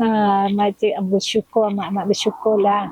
Ha, makcik bersyukur, mak-mak bersyukur lah.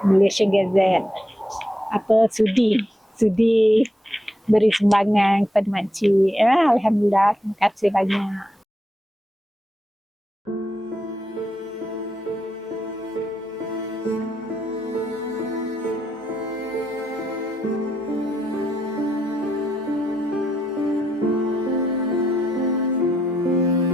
Malaysia Gazette. Apa, sudi. Sudi beri sumbangan kepada makcik. Ha, Alhamdulillah, terima kasih banyak.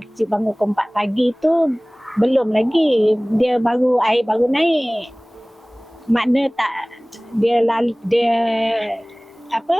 Makcik bangun pukul 4 pagi tu belum lagi. Dia baru air baru naik. Makna tak dia lal, dia apa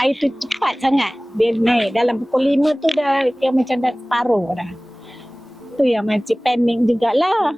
air tu cepat sangat. Dia naik. Dalam pukul 5 tu dah dia macam dah separuh dah. Tu yang makcik panik jugalah.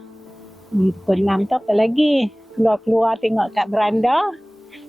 Hmm, pukul 6 tu apa lagi? Keluar-keluar tengok kat beranda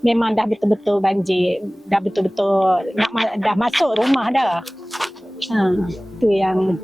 memang dah betul-betul banjir. Dah betul-betul nak dah masuk rumah dah ha, tu yang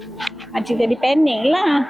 makcik jadi panik lah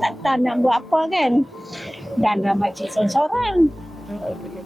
tak tahu nak buat apa kan dan makcik sorang-sorang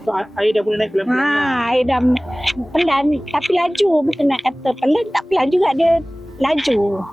So, air dah mula naik pelan-pelan. lah. Ha, air dah pelan tapi laju bukan nak kata pelan tak pelan juga dia laju.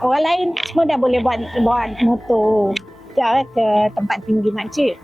Orang lain semua dah boleh buat buat motor ke tempat tinggi makcik.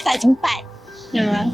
Tak sempat. Ha.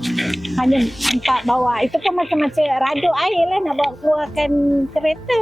Hanya sempat bawa. Itu pun macam-macam raduk air lah nak bawa keluarkan kereta.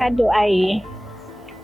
Raduk air.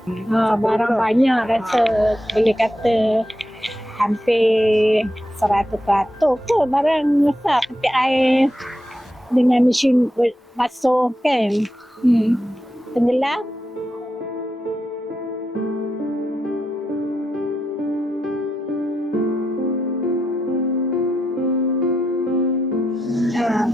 Ha, barang banyak rasa boleh kata hampir 100 peratus ke barang besar peti air dengan mesin basuh kan. Hmm. Tenggelam.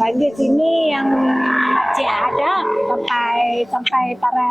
Bagi sini yang makcik ada sampai sampai para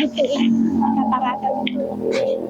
lutut lah. Sampai para atas lutut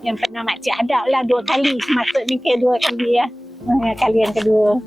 yang pernah makcik hadap lah dua kali masuk ni ke dua kali ya. Ha, kali yang kedua.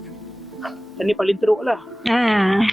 Dan ni paling teruk lah. Ha.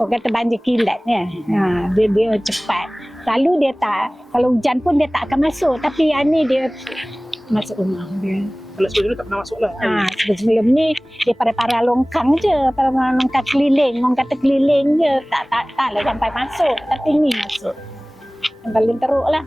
Orang kata banjir kilat ni. Ha, dia dia cepat. Selalu dia tak kalau hujan pun dia tak akan masuk tapi yang ni dia masuk rumah dia. Kalau sebelum dulu tak pernah masuk lah. Ha, sebelum ni dia para-para longkang je, para-para longkang keliling, orang kata keliling je, tak tak tak lah sampai masuk, tapi ni masuk. Yang paling teruk lah.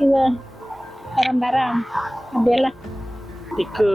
Kira barang-barang. Habis lah. Ketika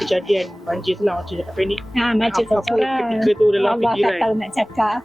kejadian banjir tu lah macam cakap panik. Ha, macam Apa- apa ketika tu dalam Allah tak fikiran? tahu nak cakap.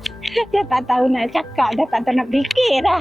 dia tak tahu nak cakap, dia tak tahu nak fikir dah.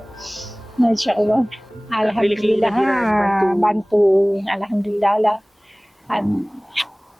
Masya Allah. Alhamdulillah. Ha, bantu. Alhamdulillah lah. Ad-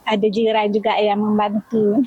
Ada jiran juga yang membantu.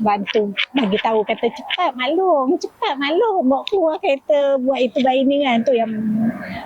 Bantu bagi tahu kata cepat maklum, cepat maklum bawa keluar kereta buat itu bayi ni kan tu yang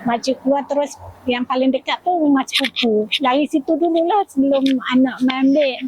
makcik keluar terus yang paling dekat tu makcik pupu. Dari situ dululah sebelum anak mengambil.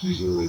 So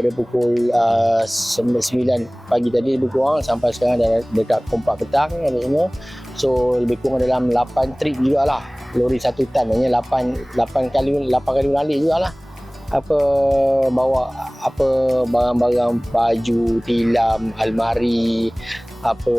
daripada pukul uh, 9 pagi tadi lebih kurang sampai sekarang dah dekat pukul 4 petang apa semua. So lebih kurang dalam 8 trip jugalah. Lori satu tan maknanya 8 8 kali 8 kali balik jugalah. Apa bawa apa barang-barang baju, tilam, almari, apa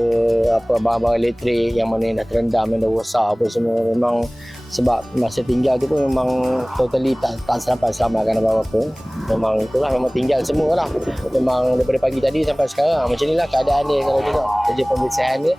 apa barang-barang elektrik yang mana yang dah terendam yang dah rosak apa semua memang sebab masa tinggal tu pun memang totally tak tak sampai selamatkan apa-apa. Memang itulah memang tinggal semua lah memang daripada pagi tadi sampai sekarang. Macam ni lah keadaan dia kalau tengok. Kerja pembersihan dia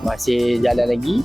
masih jalan lagi.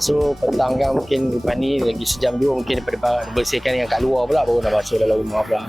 So petang kan mungkin lepas ni lagi sejam dua mungkin daripada bersihkan yang kat luar pula baru nak masuk dalam rumah pula.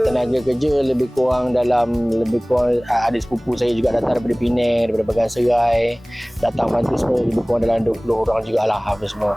Tenaga kerja lebih kurang dalam lebih kurang ah, ada sepupu saya juga datang daripada Penang daripada Bagan Serai. Datang bantu semua lebih kurang dalam 20 orang jugalah apa semua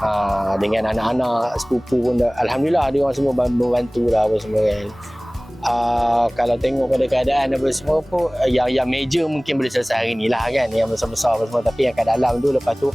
ha, dengan anak-anak sepupu pun dah, Alhamdulillah dia orang semua membantu lah apa semua kan. Uh, kalau tengok pada keadaan apa semua pun uh, yang yang major mungkin boleh selesai hari ni lah kan yang besar-besar apa semua. Tapi yang kat dalam tu lepas tu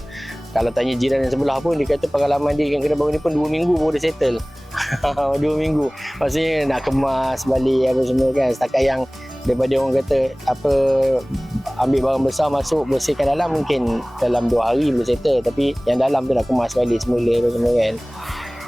kalau tanya jiran yang sebelah pun dia kata pengalaman dia yang kena bangun ni pun 2 minggu baru dia settle. 2 minggu. Maksudnya nak kemas balik apa semua kan. Setakat yang daripada orang kata apa ambil barang besar masuk bersihkan dalam mungkin dalam 2 hari boleh settle. Tapi yang dalam tu nak kemas balik semula apa semua kan.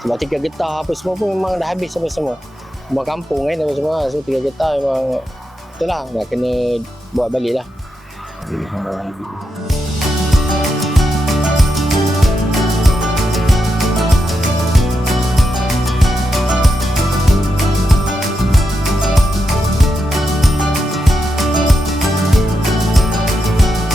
Sebab tiga getah apa semua pun memang dah habis apa semua rumah kampung kan apa semua. So tiga getah memang itulah nak kena buat balik lah